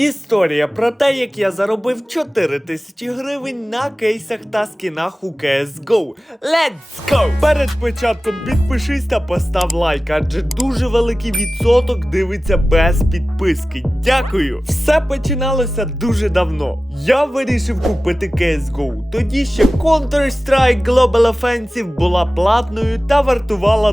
Історія про те, як я заробив 4 тисячі гривень на кейсах та скінах у CSGO. Let's go! Перед початком підпишись та постав лайк, адже дуже великий відсоток дивиться без підписки. Дякую! Все починалося дуже давно. Я вирішив купити CSGO. Тоді ще Counter-Strike Global Offensive була платною та вартувала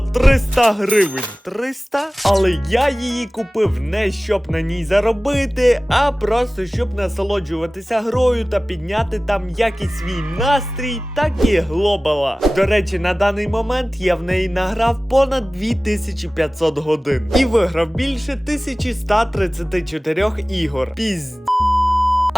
300 гривень. 300? Але я її купив не щоб на ній заробити, а просто щоб насолоджуватися грою та підняти там як і свій настрій, так і глобала. До речі, на даний момент я в неї награв понад 2500 годин і виграв більше 1134 ігор. Пізд.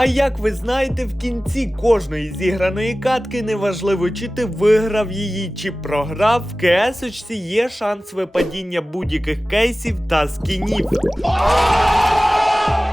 А як ви знаєте, в кінці кожної зіграної катки, неважливо, чи ти виграв її, чи програв, в кесочці? є шанс випадіння будь-яких кейсів та скінів.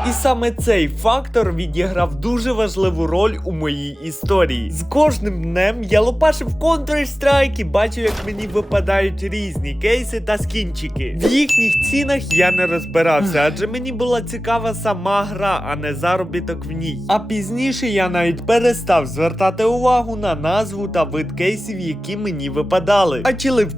І саме цей фактор відіграв дуже важливу роль у моїй історії. З кожним днем я лопашив Counter-Strike і бачив, як мені випадають різні кейси та скінчики. В їхніх цінах я не розбирався, адже мені була цікава сама гра, а не заробіток в ній. А пізніше я навіть перестав звертати увагу на назву та вид кейсів, які мені випадали. А чили в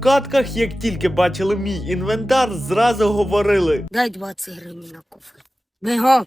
катках, як тільки бачили мій інвентар, зразу говорили: Дай 20 гривень на кофе. Бігом.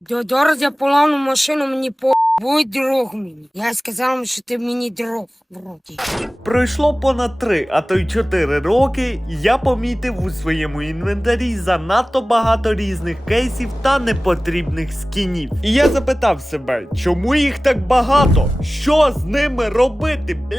До дорозі половну машину мені по будь друг мені. Я сказав, що ти мені друг вроді. Пройшло понад 3, а то й 4 роки, і я помітив у своєму інвентарі занадто багато різних кейсів та непотрібних скінів. І я запитав себе, чому їх так багато? Що з ними робити? Бля?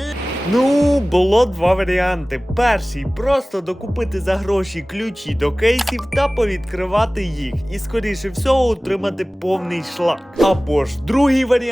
Ну, було два варіанти. Перший просто докупити за гроші ключі до кейсів та повідкривати їх, і скоріше всього отримати повний шлак. Або ж другий варіант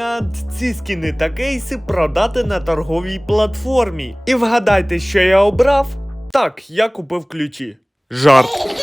ці скіни та кейси продати на торговій платформі. І вгадайте, що я обрав? Так, я купив ключі. Жарт.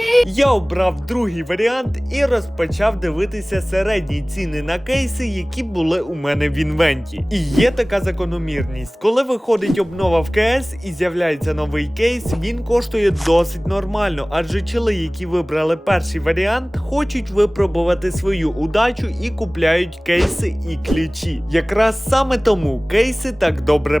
Я обрав другий варіант і розпочав дивитися середні ціни на кейси, які були у мене в інвенті. І є така закономірність. Коли виходить обнова в КС і з'являється новий кейс, він коштує досить нормально, адже чили, які вибрали перший варіант, хочуть випробувати свою удачу і купляють кейси і ключі. Якраз саме тому кейси так добре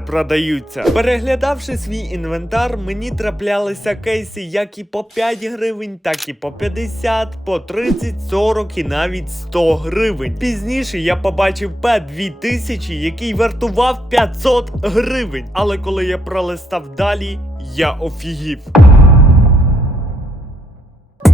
продаються. Переглядавши свій інвентар, мені траплялися кейси як і по 5 гривень, так і по 50, по 30, 40 і навіть 100 гривень. Пізніше я побачив П2000, який вартував 500 гривень. Але коли я пролистав далі, я офігів.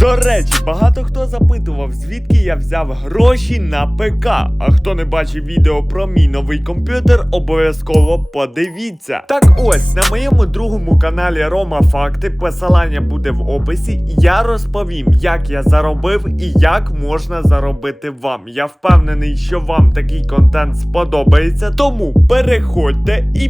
До речі, багато хто запитував, звідки я взяв гроші на ПК. А хто не бачив відео про мій новий комп'ютер, обов'язково подивіться. Так ось на моєму другому каналі Рома Факти, посилання буде в описі. Я розповім, як я заробив і як можна заробити вам. Я впевнений, що вам такий контент сподобається. Тому переходьте і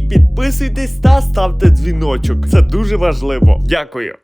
підписуйтесь та ставте дзвіночок. Це дуже важливо. Дякую.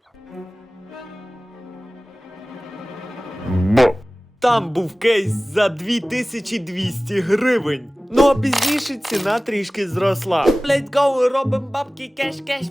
Там був кейс за 2200 гривень. Ну а пізніше ціна трішки зросла. Let's go, робим бабки, кеш, кеш.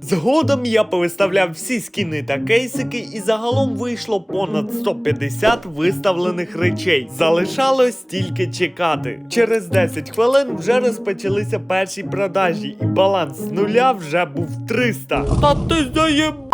Згодом я повиставляв всі скіни та кейсики, і загалом вийшло понад 150 виставлених речей. Залишалось тільки чекати. Через 10 хвилин вже розпочалися перші продажі, і баланс з нуля вже був 300. Та ти заєб...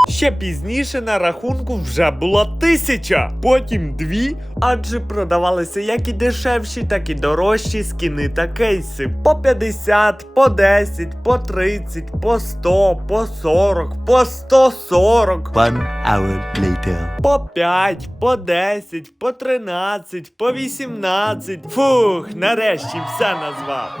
Ще пізніше на рахунку вже була тисяча, потім дві, адже продавалися як і дешевші, так і дорожчі скіни та кейси. По 50, по 10, по 30, по 100, по 40, по 140. One hour later. По 5, по 10, по 13, по 18. Фух, нарешті все назвав.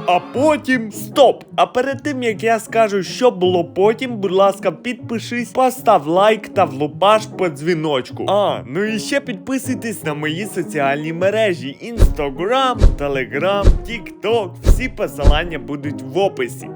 А потім стоп! А перед тим як я скажу, що було потім, будь ласка, підпишись, постав лайк та влупаш по дзвіночку. А, ну і ще підписуйтесь на мої соціальні мережі: Instagram, Telegram, Тікток. Всі посилання будуть в описі.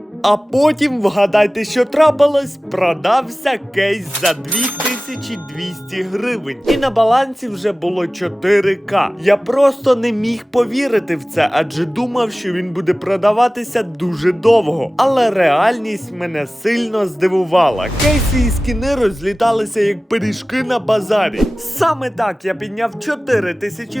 А потім, вгадайте, що трапилось, продався кейс за 2200 гривень. І на балансі вже було 4К. Я просто не міг повірити в це, адже думав, що він буде продаватися дуже довго. Але реальність мене сильно здивувала. Кейси і скіни розліталися як пиріжки на базарі. Саме так я підняв 4 тисячі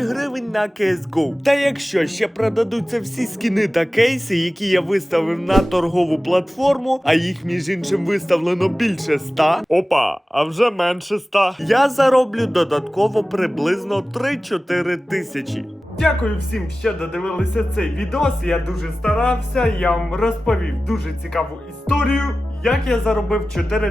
гривень на CSGO. Та якщо ще продадуться всі скіни та кейси, які я виставив на торгову платформу, а їх між іншим виставлено більше 100, опа, а вже менше 100, я зароблю додатково приблизно 3-4 тисячі. Дякую всім, що додивилися цей відос. Я дуже старався. Я вам розповів дуже цікаву історію, як я заробив 4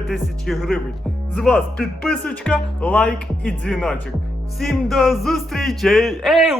тисячі гривень. З вас підписочка, лайк і дзвіночок. Всім до зустрічей! Еу!